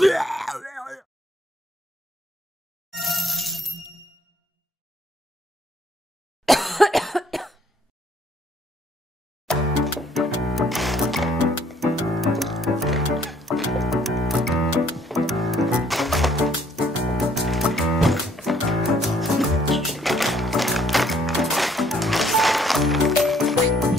Yeah!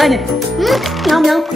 看你，喵喵。